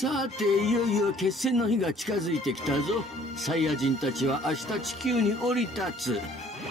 さていよいよ決戦の日が近づいてきたぞ。サイヤ人たちは明日地球に降り立つ。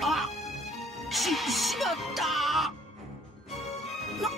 あししまった。な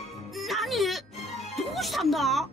何？どうしたんだ？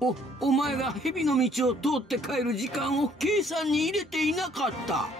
おお前が蛇の道を通って帰る時間を計算に入れていなかった。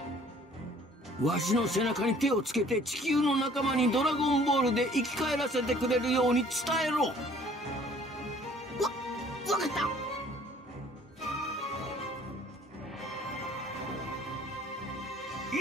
わしの背中に手をつけて地球の仲間にドラゴンボールで生き返らせてくれるように伝えろ。わ分かった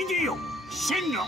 いでよ線路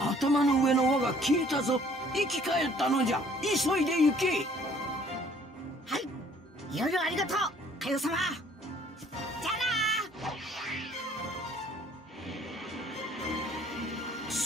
お頭の上の輪が消えたぞ。生き返ったのじゃ。急いで行け。はい。いろいろありがとうかよ様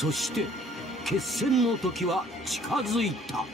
そして決戦の時は近づいた。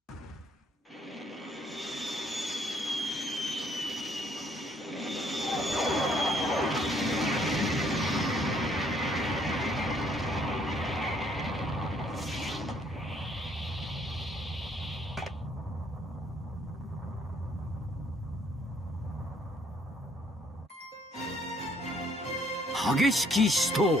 激しき死闘。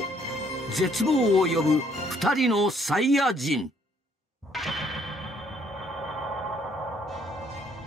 絶望を呼ぶ二人のサイヤ人。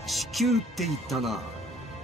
地球って言ったな。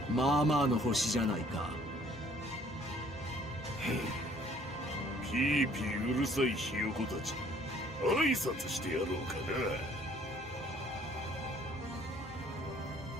まあまあの星じゃないか。ピーピーうるさいひよこたち。挨拶してやろうかな。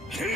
へい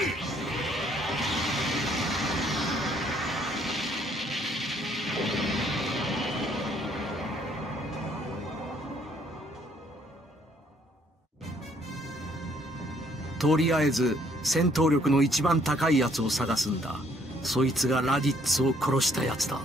とりあえず戦闘力の一番高いやつを探すんだ。そいつがラディッツを殺したやつだ。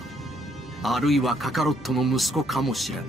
あるいはカカロットの息子かもしれん。ん？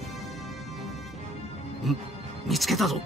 見つけたぞ。よ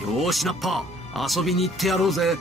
ーしナッパー。遊びに行ってやろうぜ。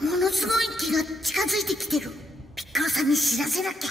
ものすごい気が近づいてきてる。ピッコロさんに知らせなきゃ。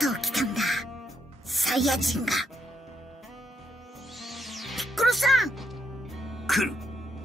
と来たんだサイヤ人が。ピッコロさん！来る。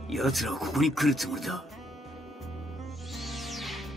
奴らはここに来るつもりだ。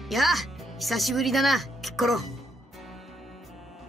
やあ久しぶりだなピッコロ。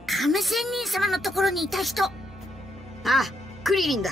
亀仙人様のところにいた人。あクリリンだ。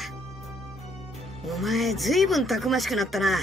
お前ずいぶんたくましくなったな。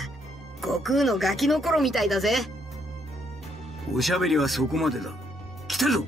悟空のガキの頃みたいだぜ。おしゃべりはそこまでだ。来たぞ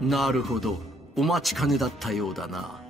なるほど。お待ちかねだったようだな。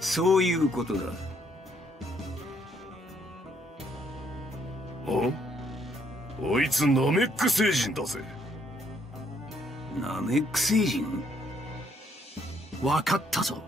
そういうことだ。ああいつナメック星人だぜ。ナメック星人？分かったぞ。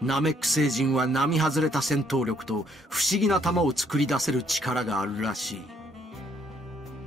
ナメック星人は並外れた戦闘力と不思議な球を作り出せる力があるらしい。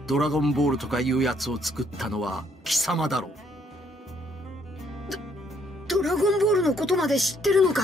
ドラゴンボールとかいうやつを作ったのは貴様だろう。ドラゴンボールのことまで知ってるのか？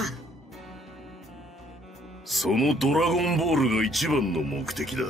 そのドラゴンボールが一番の目的だ。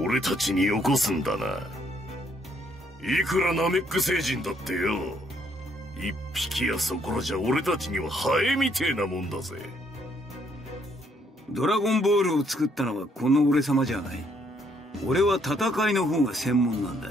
俺たちによこすんだな。いくらナメック星人だってよ。一匹やそこらじゃ俺たちにはハエみてえなもんだぜ。ドラゴンボールを作ったのはこの俺様じゃない。俺は戦いの方が専門なんだ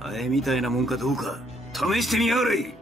ハエみたいなもんかどうか試してみやがれ。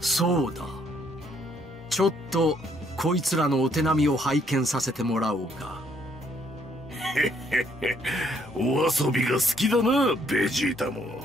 そうだ。ちょっとこいつらのお手並みを拝見させてもらおうか。お遊びが好きだなベジータも。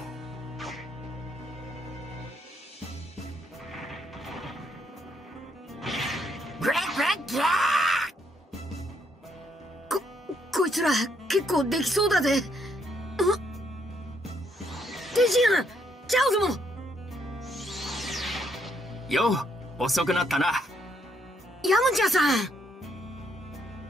ここいつら結構できそうだぜジアンチャオズも。よう遅くなったな。ヤムチャさん。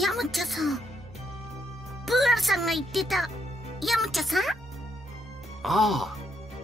ヤムチャさん。プーアルさんが言ってた。ヤムチャさん？ああ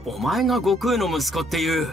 お前が悟空の息子っていう。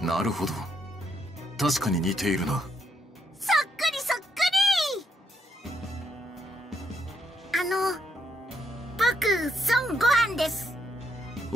なるほど。確かに似ているな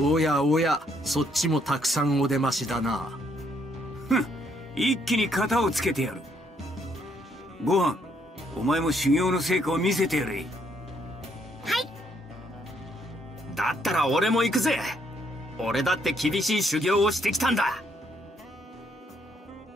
おやおやそっちもたくさんお出ましだな。一気に型をつけてやる。ご飯お前も修行の成果を見せてやれ。はい。だったら俺も行くぜ。俺だって厳しい修行をしてきたんだ。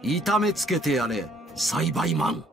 痛めつけてやれ栽培マン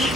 こ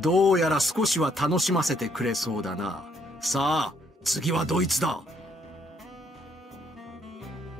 どうやら少しは楽しませてくれそうだな。さあ次はドイツだ。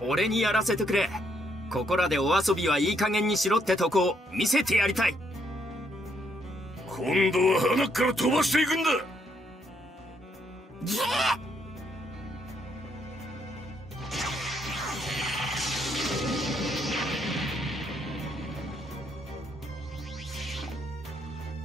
俺にやらせてくれ。ここらでお遊びはいい加減にしろってとこを見せてやりたい。今度は鼻から飛ばしていくんだ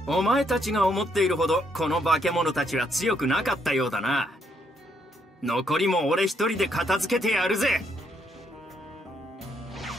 お前たちが思っているほどこの化け物たちは強くなかったようだな。残りも俺一人で片付けてやるぜ。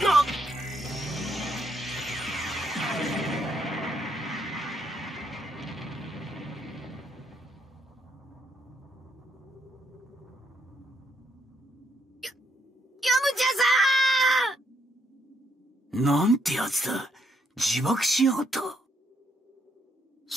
なっなんてやつだ。自爆しやがった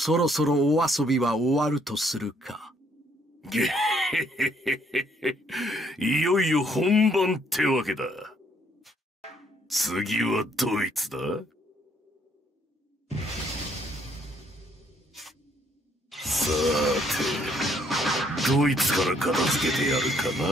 そろそろお遊びは終わるとするか。げへへへへいよいよ本番ってわけだ。次はドイツだ。さてドイツから片付けてやるかな。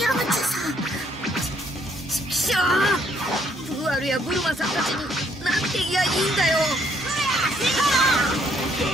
ヤムチャさん。ちくしょうブアルやブルマさんたちになんて言やいいんだよ太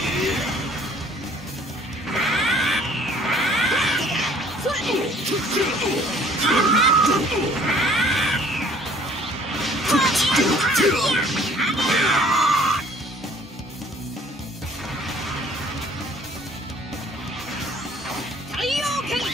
陽剣ど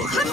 うした貴様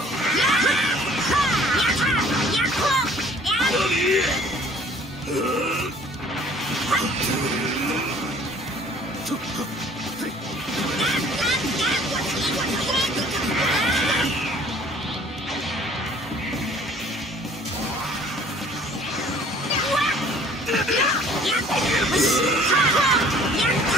バ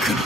カな。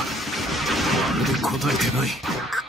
まるで答えてない。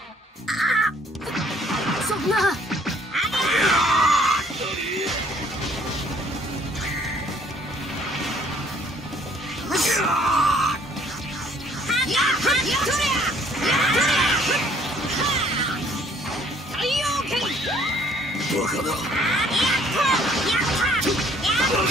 こ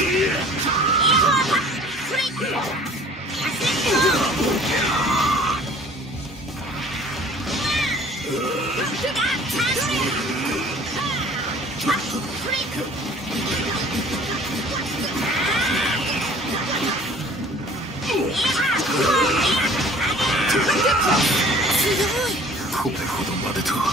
れほどまでと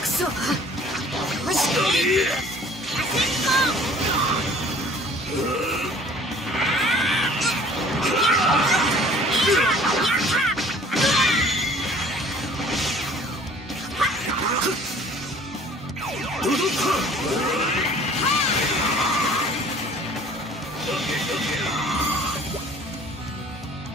クソ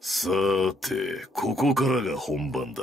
さてここからが本番だ。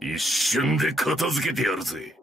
一瞬で片付けてやるぜ。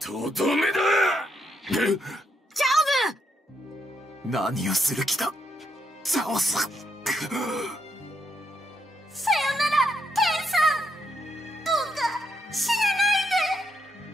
とどめだ!何をする気だ?チャオさよ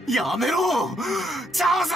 やめろ！チャオス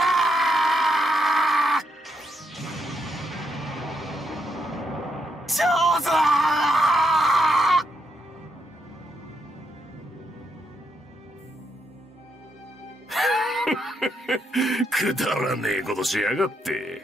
チャオス くだらねえことしやがって。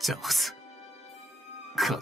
チャオス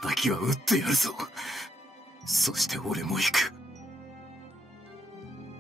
敵は撃ってやるぞ。そして俺も行く。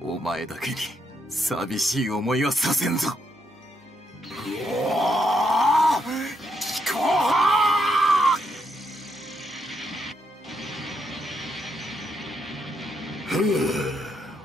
お前だけに寂しい思いはさせんぞ。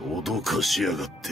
脅かしやがって。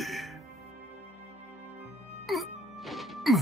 無念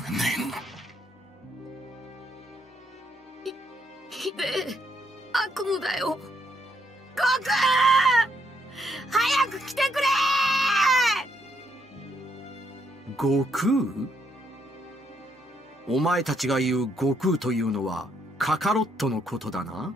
ひでえ悪夢だよ。悟空！早く来てくれ悟空？お前たちが言う悟空というのはカカロットのことだな。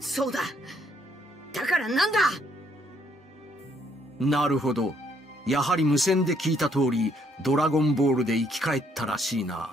そうだ。だからなんだ？なるほど。やはり無線で聞いた通りドラゴンボールで生き返ったらしいな。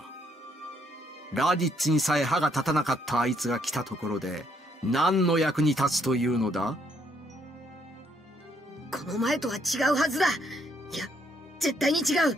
ラディッツにさえ歯が立たなかったあいつが来たところで何の役に立つというのだ？この前とは違うはずだ。いや絶対に違う。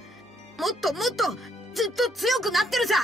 もっともっとずっと強くなってるさ。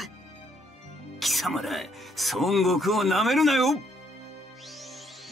貴様ら孫悟空をなめるなよ。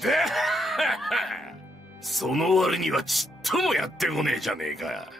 その割にはちっともやってこねえじゃねえか。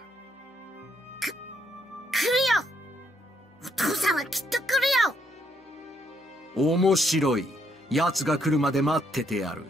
来るよ。お父さんはきっと来るよ。面白い奴が来るまで待っててやる。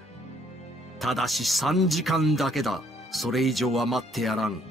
ただし3時間だけだ。それ以上は待ってやらん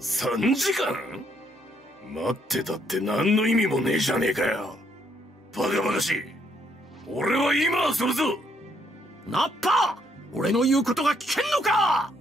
3時間？待ってたって何の意味もねえじゃねえかよ。バカバカしい俺は今それぞ。ナッパ俺の言うことが聞けんのか！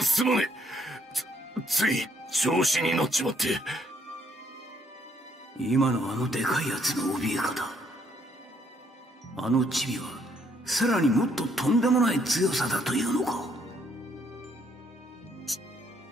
すすまねえ。つつい調子に乗っちまって。今のあのでかいやつの怯え方。あのチビはさらにもっととんでもない強さだというのか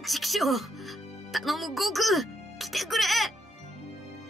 チキショウ頼む悟空来てくれ。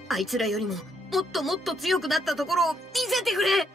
あいつらよりももっともっと強くなったところを見せてくれ。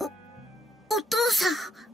お父さん。